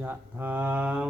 ยะถา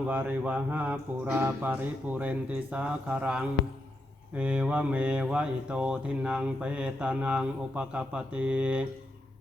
วาริวหาปุราปริปุเรนติสาคารัง เอวเมวะอิโตทินังเปตานังอุปกปปติ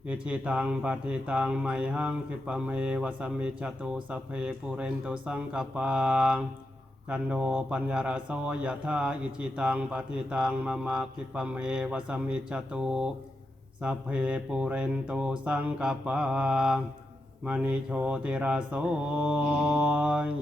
อิชิตังปฏิตังไมหังคิปเมวสมิจตุสเพปุเรนตุสังกปังจันโดปัญญารโสยะธาอิชิตังปฏิตังมะมาคิปเมวสมิจตุสเพปุเรนตุสังกปัง มณิโชติราโส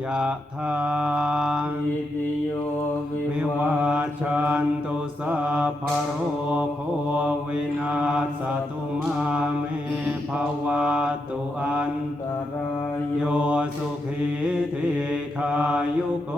ยะธาอิติโยวิวิวัวาชชันตุสัพพะโรโควินาศตุมาเมภวะตุอันตรายโยโยสุขีติ ขายุโก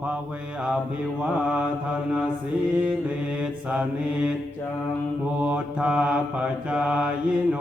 ภเวอภิวาทนาสีลิสนิจังพุทธาปจายโน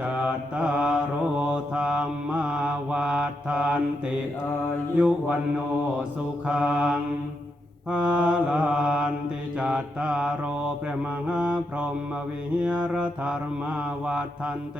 จัตตารโอธรรมาวาทันติอายุวันโนสุขังพาลานติจัตตารโอเปรมหาพรหมวิหารธรรมาวาทันเต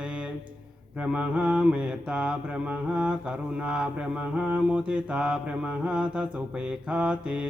เปรมหาเมตตาเปรมหากรุณาเปรมหามุทิตาเปรมหาทัสสุเปคาติ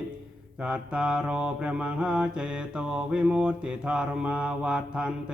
จัตตารโอเปรมหาเจโตวิมุตติธรรมาวัฏทันเต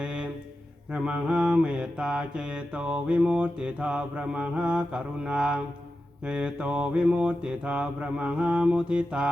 เปรมหาเมตตาเจโตวิมุตติธาเปรมหากรุณา เจโตวิมุตติธาเปรมหามุทิตา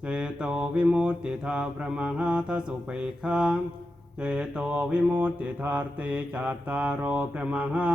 เจโตวิมุตติธาเปรมหาทัสสุเปคา เจโตวิมุตติธาติจัตตารโอเปรมหา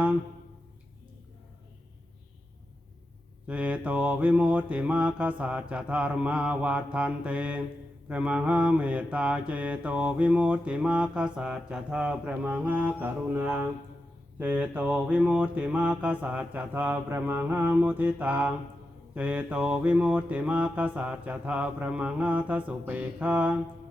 เจโตวิมุตติมาคสัจจธรรมาวัฏทันเตพระมหาเมตตาเจโตวิมุตติมาคสัจธาพระมหากรุณาเจโตวิมุตติมาคสัจธาพระมหามุทิตาเจโตวิมุตติมาคสัจธาพระมหาทัสสุเปคา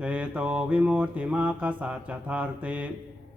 เจโตวิมุตติมาคสัจธาติ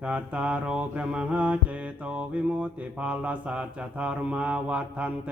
จัตตารโอพระมหาเจโตวิมุตติภาลสัจธรรมาวัฏทันเต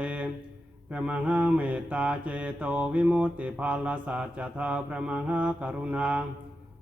พระมหาเมตตาเจโตวิมุตติภาลสัจจทาพระมหากรุณา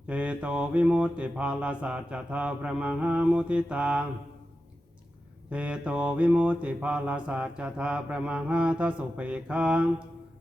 เจโตวิมุตติภาลสัจจทาพระมหามุทิตาเจโตวิมุตติภาลสัจจทาพระมหาทัสสุเปคัง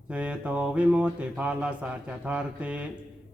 เจโตวิมุตติภาลสัจจทารติ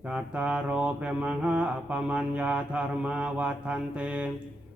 จัตตารโอพระมหาอปมัญญาธรรมาวัฏทันเต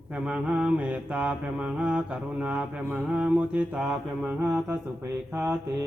พระมหาเมตตาพระมหากรุณาพระมหามุทิตาพระมหาทัสุเปคาติ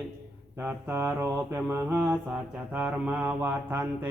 จัตตารโอพระมหาสัจธรรมาวัฏทันเต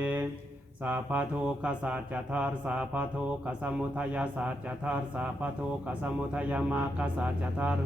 สาพทุกสัจธารสาพทุกสมุทัยสัจธารสาพทุกสมุทัยมาคสัจธาร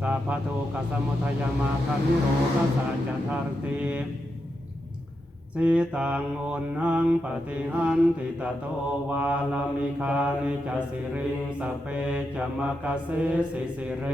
สาพทุกสมุทัยมาคนิโรธสัจจธารติ สีตังโอนังปฏิหันติตโตวาลามิคานิจสิริงสเปจมกเสสิสิเร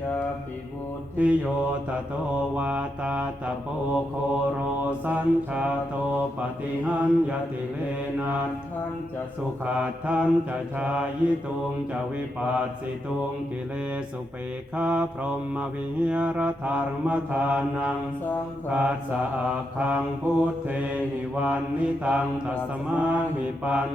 จะปิบุติโยตโตวาตาตโปโคโรสัญชาโตปฏิหันยติเลนัสท่านจะสุขาทันจะชายิตุงจะวิปัสสิตุงกิเลสุเปคาพรหมวิหารธรรมทานังสังฆากัสสะอาคังพุทเทหิวันนิตังตัสมาหิปัน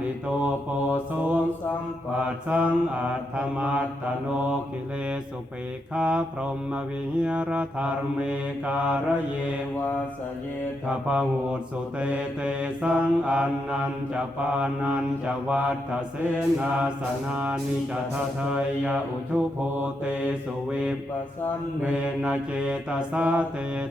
ดิโตโปโสมสัมปะปัจจังอาธรรมัตตโนกิเลสุเปคาพรหมวิหารธรรมเมการเยวาสเยทพหูสุเตเตสังอันนันจะปานันจะวัฏเสนาสนานิจะทะเทยะอุชุโพเตสุเวปัสันเมนะเจตสาเต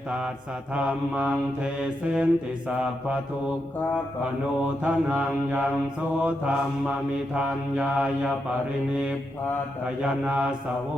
ตัสะธรรมังเทเสนติสัพทุกขข้าปโนทนังยังโสธรรมมิทัญญายปรินิพพตยานาสโว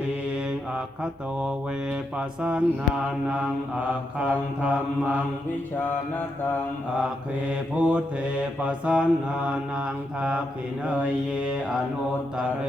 ติงอัคโตเวปัสสนานังอาคังธรรมังวิชาณตังอาเคพุทเทปัสสนานังทาคิเนยเยอนุตเร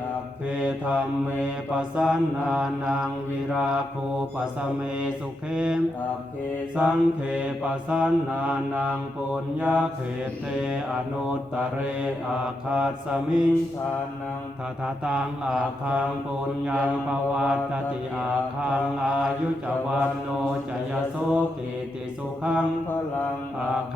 อาเคธรรมเมปัสสนานังวิราคูปัสเมสุเขมอาเคสังเคปัสสนานังปุญญาเขเตอนุตเรอาคาสมิงทานังทัตตังอาคังปุญญังปวัตตติอาคังอายุจวันโน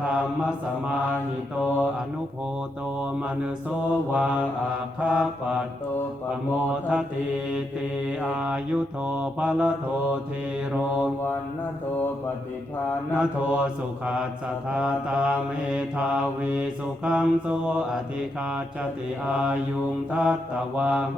ธรรมสมาหิโตอนุโพโตมนุโสวาอาคาปัตโตปโมทติติอายุโทภลโทเทโรวันนโตปฏิภาณนโทสุขัสสธาตาเม ธาวีสุขังโสอธิคาจติอายุงทัตตวัง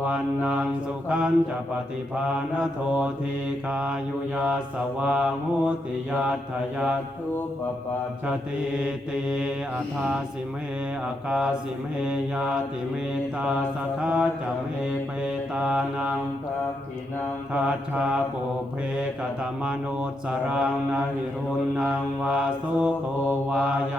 วันนางสุขันจะปฏิภาณโททีคายุยาสวามุติยาทยัตทุปปัจชติติอัฏฐาสิเมอากาสิเมยาติเมตาสคาจะเมเปตานังภาคินังทาชาปุเพกตมนุสรังนาหิรุณังวาสุโควาย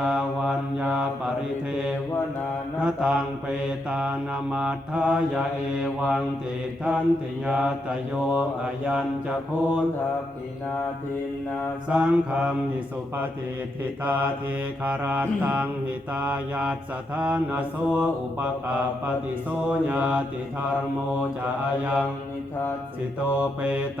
าวันยาปริเทวนานาตังเปตานามาทายาเอวังติทันติยาตโยอายัญจะโคภาคินาทินาสังฆมหิสุปฏิทิตาเทคาราตังหิตายาสถานโสอุปกาปฏิโสญาติธรรมโมจายังนิทัสสิโตเปต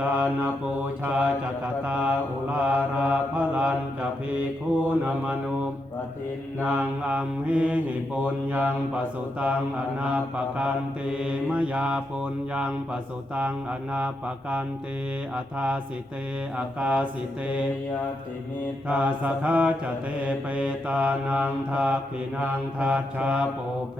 านาปูชาจักตาอุลาราพลันจะพีคูนมนุป ทินนางอัมหิหิปุญญังปสุตังอนาปกันติมยาปุญญังปสุตังอนาปกันติอัฏฐาสิเตอากาสิเตยาติมิทาสคาจะเตเปตานังทักขินังทัชชาปุเพ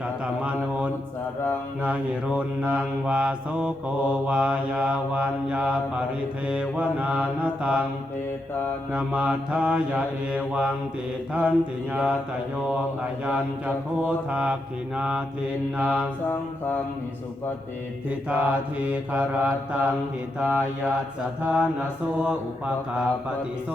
กตมนุนสรังนาหิรุณนังวาโสโกวายาวันยาปริเทวนานตังเปตานามาทายาเอวังติทันติญาตโยอายัญจะโคทาคินาทินนางสังฆมมิสุปฏิทิตาทีคาราตังหิตายาสถานาโสอุปกาปฏิโส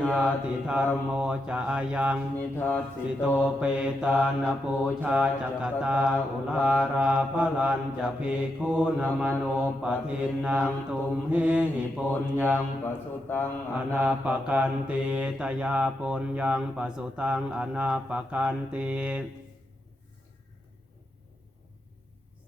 ญาติธรรมโมจะอายังนิทัสสิสิโตโตเปตานปูชาจักตาอุลาราพลันจะพีคูนมโนปทินนางตุมเฮหิปุญญังปสุตังอนาปกันติตยาปุญญังปสุตังังอนาปการติ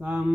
สัม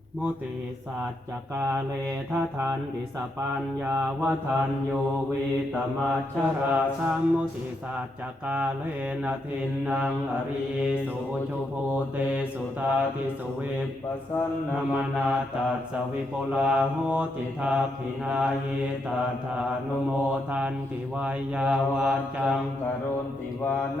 มุติสัจจกาเลทัทันติสปัญญาวทันโยวิตมัชราสัมมุติสัจจกาเลนะทินนังอริสุชุโพเตสุตาทิสุเวปปัสสันนมนาตัสวิปุลาโหติทักขินาเยตาธานุโมทันติวายาวาจังกโรนติวาน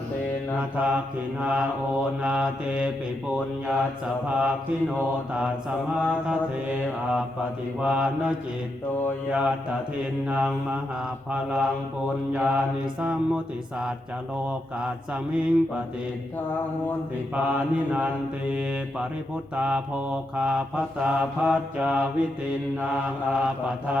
เตนานะทักขินาโอนาเตปิปุญญาสภาคิโนตัสสมมาทเทอาปฏิวานจิตโตยาตเทนนางมหาพลังปุญญานิสัมมุติศาสัจจโลกาสมิงปฏิทาโหนติปานินันติปริพุตตาโภคาพตาพัจจาวิตินนางอาปทา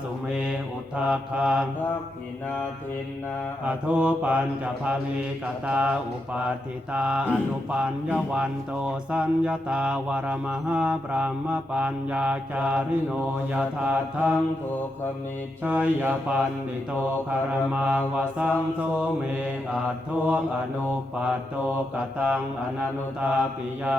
สุเมอุทาคางทักขินาทินนาอโทปัญจภาลีกตาอุปาทิตาอนุปัญญวันโตสัญญตาวรมหาบรามปัญญาจาริโนยถาทังโภคมิชัยปันติโตคารมาวสังโสเมอาทวงอนุปัตโตกตังอนันุตาปิยั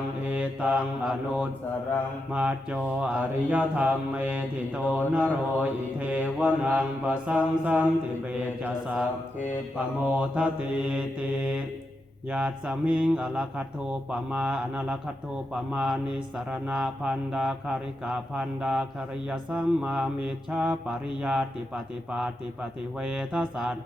งเอตังอนุสรังมาโจอริยธรรมเมติโตนโรอิเทวนังปะสังสันติเบจสัพเกปโมทติติ ยาตสมิงอลคัตโทปมาอนาลคัตโทปมานิสรณาพันดาคาริกาพันดาคาริยสัมมามิชฌาปริยาติปฏิปาติปฏิเวทสัต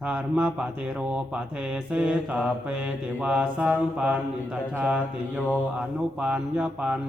ธรรมปฏิโรปเทเสกาเปติวาสังปันอิตชาติโยอนุปันญปัน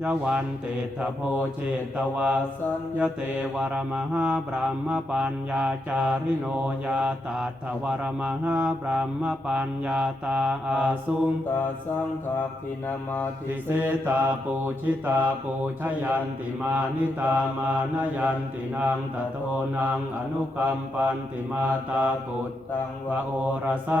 ยวันเตถะโพเชตวาสัญยเตวรมหาบรามปัญญาจาริโนยาตาทวรมหาบรามปัญญาตาอาสุงตาสังทักขินามาทิเสตาปูชิตาปูชยันติมานิตามานยันตินางตโตนางอนุกัมปันติมาตากุตตังวโอรสั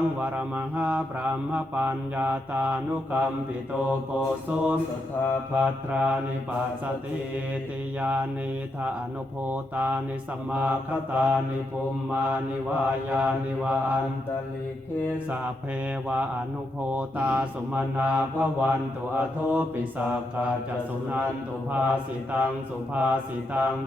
งวรมหาบรามปัญญาตานุกัมปิโตโกโซสทาพัตตรานิปัสสติติยานิทาอนุโพตานิสัมมาคตานิปุมานิวายานิวาอันตลิเคสัพเพวะอนุโพตาสุมาณาภวันตุอโทปิสากาจะสุนันตุภาสิตังสุภาสิตัง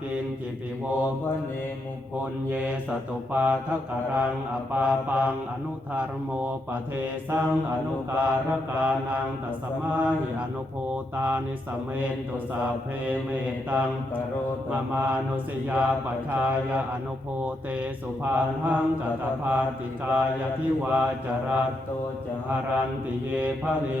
กินจิปิโวพระเนมุคปุญเยสตุปาทกรังอปาปังอนุทารโมปเทสังอนุการกานังตัสมาหิอนุโพตานิสัมเมนตุสาเพเมตังกโรตมามานุสยาปชายาอนุโพเตสุภาหังกัตภาติกายทิวาจรัตโตจะหารันติเยภลิ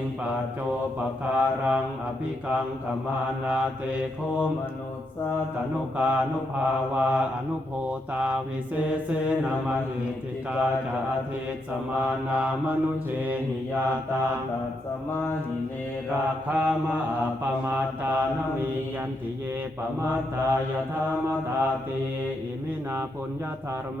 งปัจโจปการังอภิกังขมานาเตโคมมนุสสาตนุกานุภาวาอนุโพตาวิเศษเสนามหิติกาจาเทสมานามนุเชหิยาตาตัสสมาหิเนราราคามาปมมาตานมียันติเยปมาตายธามตาติอิมินาปุญญาธารเม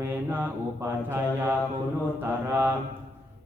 นะอุปัชฌายาปุนุตรัง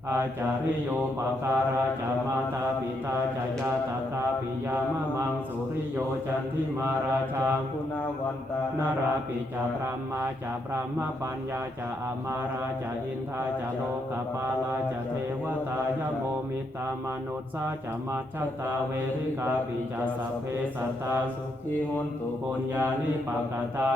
อาจาริโยปการาจามาตาปิตาจายาตาตาปิยามะมังสุริ จันทิมาราชาคุณาวันตานาราปิจาพรหมาจาพรหมาปัญญาจาอามาราจาอินทาจาโลกปาลาจาเทวตายโมมิตามนุษสาจามาชตาเวริกาปิจาสัพเพสัตตาสุขีหนตุปุญญานิปกตา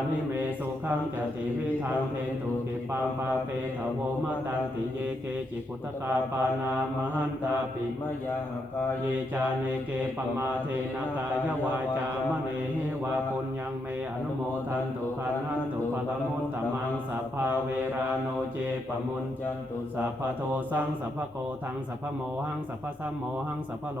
นิเมสุขังจติวิทังเทตุกิปังปาเปทโวมตังติเยเกจิกุตกาปานามหันตาปิมยาหกาเยจาเนเกปมาเทนะกายวาจามะเนเหวาปุญญังเมอนุโมทันตุคันหันตุปะละมุตตมังสัพพาเวราโนเจปะมุนจันตุสัพพะโทสังสัพพะโกทังสัพพะโมหังสัพพะสัมโมหังสัพพะโล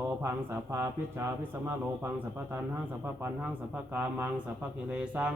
พังสัพพะพิจาพิสมะโลพังสัพพะตันหังสัพพะปันหังสัพพะกามังสัพพะกิเลสัง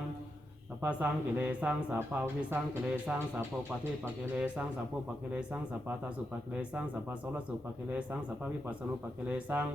สัพพะสังกิเลสังสัพพะวิสังกิเลสังสัพพะปฏิปกิเลสังสัพพะปกิเลสังสัพพะตาสุปกิเลสังสัพพะโสรสุปกิเลสังสัพพะวิปัสสนุปักกิเลสัง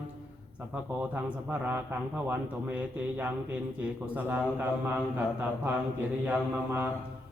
สัพพโกทังสัพพราคังพะวันตุเมติยังกินจิกุสลังกัมมังกัตตพังกิริยังมะมะ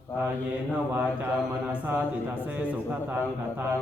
กายเยนวาจามนาสาติตาเสสุขตังกตัง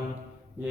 เย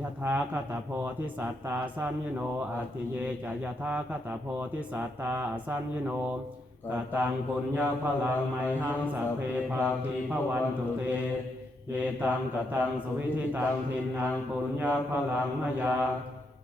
ยถาคตาโพธิสัตตาสัญญโนอาทิเยจยถาคตาโพธิสัตตาสัญญโนกตังปุญญาพลังไมหังสัพเพภาคีพวันตุเต เยตังกตังสวิธิตังทินนางปุญญาพลังมยา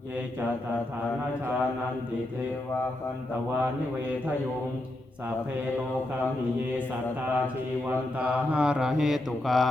เยจะตถานาชานันติเทวาคันตวานิเวทยุงสัพเพโลกัมหิเยสัตตาชีวันตาหาระเหตุกา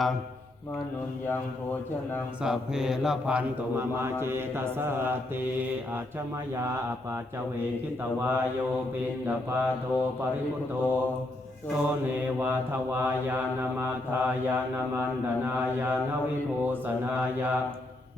มนุนยังโภชนังสัพเพละพันตุมามาเจตสาติอาชมายาอปาจเวคิตวายโยปินดาปาโทปริพุโตโตเนวาทวายานามาทายานมันดนายานวิภูสนายา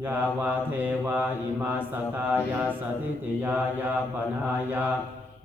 ยาวาเทวาอิมาสกายาสถิติยายาปนายา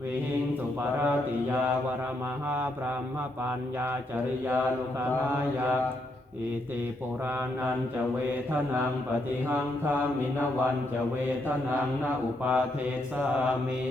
วิหิงสุปาราติยาวรมหาพรหมปัญญาจริยานุกายาอิติปุรานันจะเวทนังปฏิหังคามินวันจะเวทนังนาอุปาเทสามิ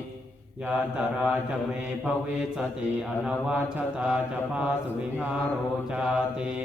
ยาตราจะเมภวิสติอนวัชตาจะพาสุวิหารโรจาติ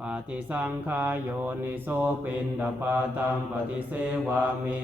ปฏิสังขายโยนิโสปินดาปาตังปฏิเสวามิ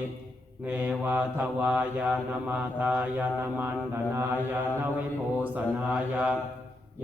เนวาทวายานมาตายานมันดนายานวิภูสนายา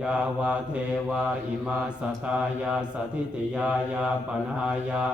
ยาวาเทวาอิมาสกายาสถิติยายาปนายา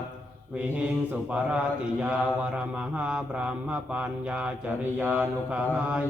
วิหิงสุปาราติยาวรมหาบรหมปัญญาจริยานุกา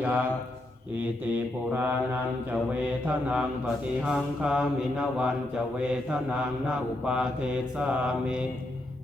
ยา อิติปุรานันจะเวทนังปฏิหังคามินวันจะเวทนังนาอุปาเทสามิ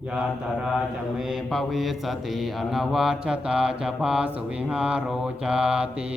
ยาตราจะเมปวิสติอนวัชตาจะพาสุวิหาโรจาติ